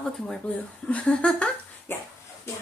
Alva can wear blue. yeah, yeah.